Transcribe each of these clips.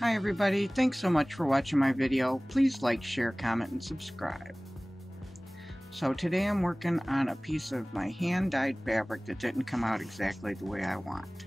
Hi everybody, thanks so much for watching my video. Please like, share, comment, and subscribe. So today I'm working on a piece of my hand-dyed fabric that didn't come out exactly the way I want.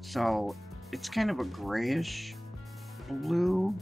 So it's kind of a grayish blue.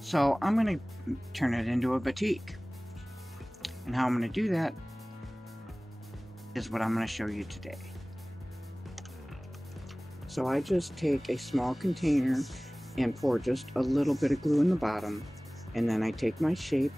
So I'm going to turn it into a batik. And how I'm going to do that is what I'm going to show you today. So I just take a small container and pour just a little bit of glue in the bottom and then I take my shape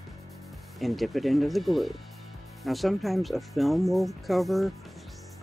and dip it into the glue. Now sometimes a film will cover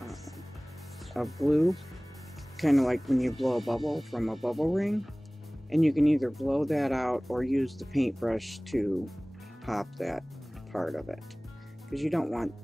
uh, of glue, kind of like when you blow a bubble from a bubble ring, and you can either blow that out or use the paintbrush to pop that part of it because you don't want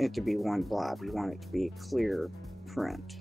it to be one blob, you want it to be a clear print.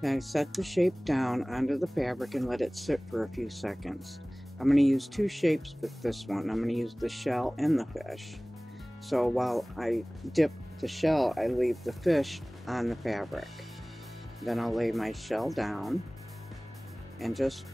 Now I set the shape down onto the fabric and let it sit for a few seconds. I'm going to use two shapes with this one. I'm going to use the shell and the fish. So while I dip the shell, I leave the fish on the fabric. Then I'll lay my shell down and just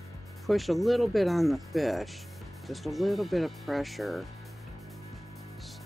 push a little bit on the fish, just a little bit of pressure,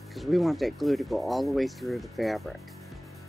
because we want that glue to go all the way through the fabric.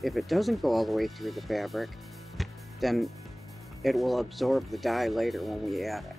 If it doesn't go all the way through the fabric, then it will absorb the dye later when we add it.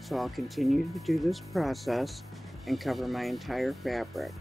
So I'll continue to do this process and cover my entire fabric.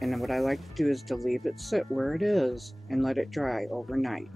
And then what I like to do is to leave it sit where it is and let it dry overnight.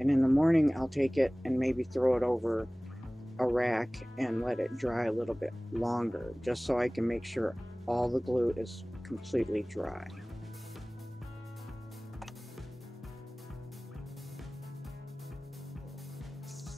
And in the morning I'll take it and maybe throw it over a rack and let it dry a little bit longer just so I can make sure all the glue is completely dry.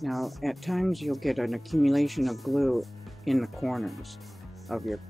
Now, at times you'll get an accumulation of glue in the corners of your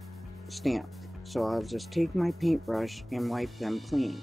stamp. So I'll just take my paintbrush and wipe them clean.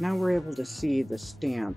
Now we're able to see the stamp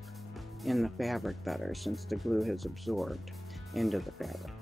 in the fabric better since the glue has absorbed into the fabric.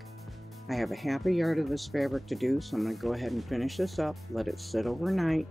I have a half a yard of this fabric to do, so I'm going to go ahead and finish this up, let it sit overnight,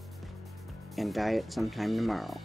and dye it sometime tomorrow.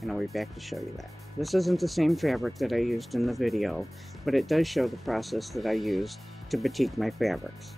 And I'll be back to show you that. This isn't the same fabric that I used in the video, but it does show the process that I used to batik my fabrics.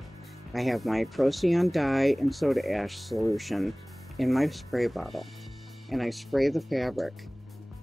I have my Procion dye and soda ash solution in my spray bottle and I spray the fabric.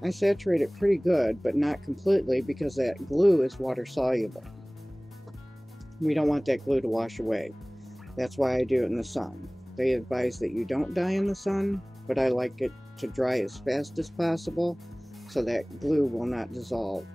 I saturate it pretty good, but not completely because that glue is water soluble. We don't want that glue to wash away. That's why I do it in the sun. They advise that you don't dye in the sun, but I like it to dry as fast as possible so that glue will not dissolve.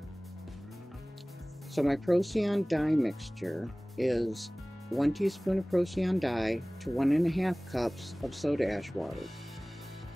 So my Procion dye mixture is one teaspoon of Procion dye to one and a half cups of soda ash water.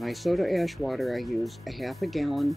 My soda ash water I use a half a gallon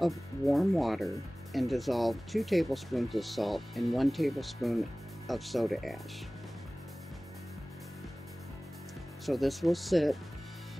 of warm water and dissolve 2 tablespoons of salt and 1 tablespoon of soda ash. So this will sit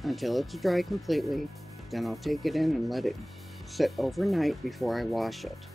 until it's dry completely, then I'll take it in and let it sit overnight before I wash it.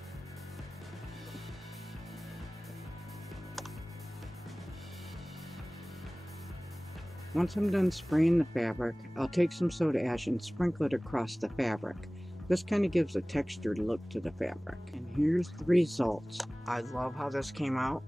Once I'm done spraying the fabric, I'll take some soda ash and sprinkle it across the fabric. This kind of gives a textured look to the fabric. And here's the results. I love how this came out.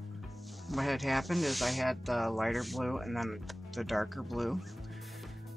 What had happened is I had the lighter blue and then the darker blue,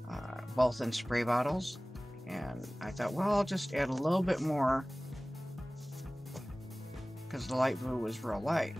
uh, both in spray bottles. And I thought, well, I'll just add a little bit more because the light blue was real light.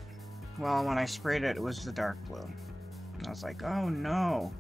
Well, when I sprayed it, it was the dark blue. I was like, oh no.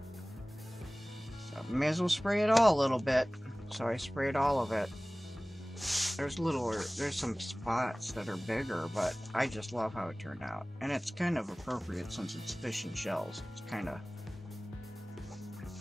So may as well spray it all a little bit. So I sprayed all of it. There's little, there's some spots that are bigger, but I just love how it turned out. And it's kind of appropriate since it's fish and shells. It's kind of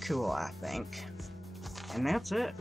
cool, I think. And that's it.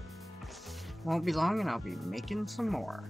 Won't be long and I'll be making some more.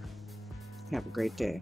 Have a great day.